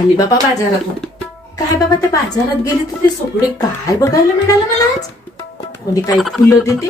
आली बाबा बाजारातून काय बाबा त्या बाजारात गेले तर ते सगळे काय बघायला मिळालं मला आज? कोणी काही फुलं देते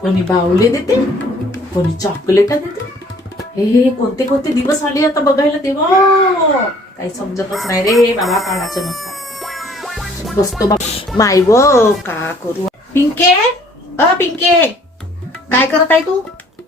कोणी बावले देते कोणी चॉकलेट देते. हे हे कोणते कोणते दिवस आले आता बघायला तेव्हा? काही समजतच नाही रे बाबा काळाचं नसतं. बसतो बाबा. माय व का करू? पिंके? अ पिंके काय करत आहे तू?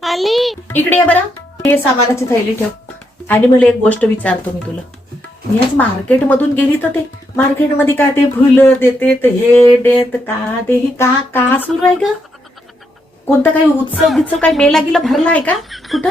आली. इकडे ये बरं. हे सामानाची थैली ठेव. आणि मला एक गोष्ट विचारतो मी तुला. मी आज मार्केट मधून गेली तर ते मार्केटमध्ये काय ते फुलं देते ते हे देत का ते हे का का सुरू आहे ग? कोणता काही उत्सव गित्सव काय मेला गेला भरला आहे का? कुठं?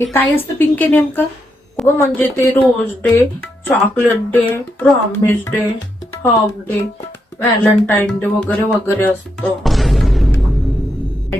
हे काय असतं पिंके नेमकं? अगं म्हणजे ते rose day chocolate day promise day hug day Valentine day वगैरे वगैरे असतं.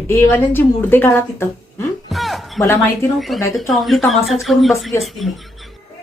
डेवाल्यांची मुर्दे गाळा तिथं? मला माहिती नव्हतं नाही तर चांगली तमासाच करून बसली असती मी.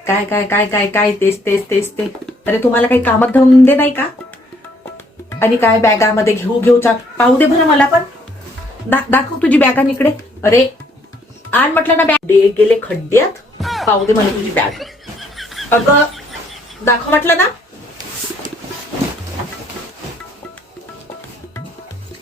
काय काय काय काय काय तेच तेच तेच ते. अरे तुम्हाला काही कामात धंदे नाही का? आणि काय बॅगामध्ये घेऊ घेऊ चा पाहू दे बरं मला पण. दा- दाखव तुझी बॅग आणि इकडे. अरे आण म्हटलं ना बॅग. डे गेले खड्ड्यात. पाहू दे मला तुझी बॅग. अगं दाखव म्हटलं ना.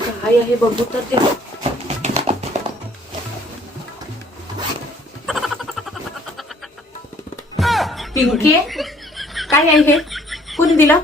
काय आहे बघू तर ते. पिंकी? काय आहे हे? कोणी दिलं?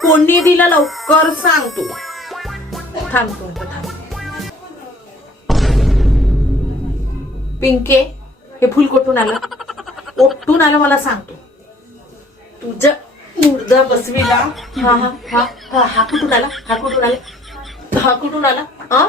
कोणी दिलं लवकर सांग तू. थांबतो थांब. पिंके हे फुल कुठून आलं? कुठून आलं मला सांगतो तुझं मुर्दा बसविला. हा हा हा हा हा कुठून आला? हा कुठून आला? हा कुठून आला? हा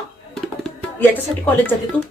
याच्यासाठी कॉलेज जाते तू?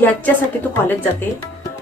याच्यासाठी तू कॉलेज जाते?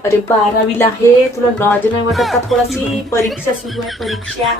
अरे बारावीला आहे. तुला लॉज नाही वाटत का? थोडाशी परीक्षा सुरू आहे? परीक्षा.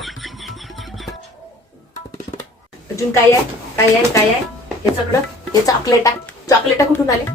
अजून काय आहे? काय आहे? काय आहे? हे सगळं? हे चॉकलेटा चॉकलेटा कुठून आले?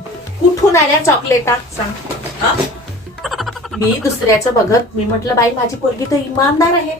कुठून आल्या चॉकलेटा सांग. मी दुसऱ्याचं बघत मी म्हटलं बाई माझी पोरगी तर इमानदार आहे.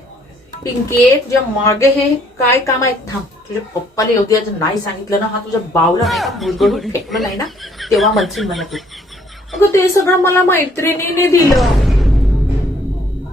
पिंके तुझ्या मागे हे काय काम आहे? थांब. तुझ्या पप्पाला येऊ दे. नाही सांगितलं ना हा तुझ्या बावला नाही का? फेकलं नाही ना? तेव्हा म्हणशील मला तू अगं ते सगळं मला मैत्रिणीने दिलं.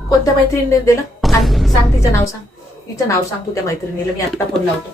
कोणत्या मैत्रिणीने दिलं? आणि सांग तिचं नाव सांग. तिचं नाव सांग तू त्या मैत्रिणीला. मी आत्ता फोन लावतो.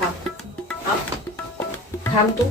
थांब. हा. थांब तू.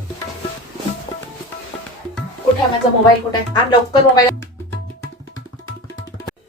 कुठे आहे माझा मोबाईल? कुठे आहे? आण लवकर मोबाईल.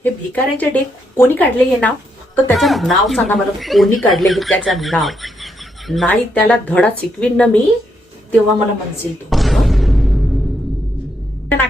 हे भिकाऱ्याचे डे कोणी काढले हे नाव? तर त्याचं नाव सांगा मला कोणी काढले हे त्याचं नाव? नाही त्याला धडा शिकवीन ना मी तेव्हा मला म्हणशील तू.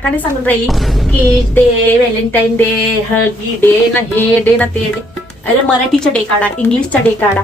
हं? नाकाने सांगून राहिली की डे व्हॅलेंटाईन डे हळगी डे ना हे डे ना ते डे. अरे मराठीचा डे काढा इंग्लिशचा डे काढा?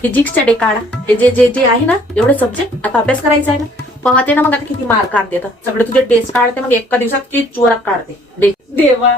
फिजिक्सचा डे काढा. हे जे जे जे आहे ना एवढे सब्जेक्ट आता अभ्यास करायचा आहे ना पाहते ना मग आता किती मार्क आणते आता. सगळे तुझे टेस्ट काढते मग एका दिवसात तुझी चोरात काढते. डे. देवा.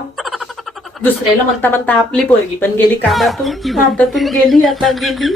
दुसऱ्याला म्हणता म्हणता आपली पोरगी पण गेली कामातून. हातातून गेली आता गेली.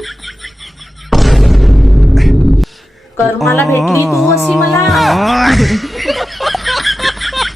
कर्माला भेटली तू अशी मला.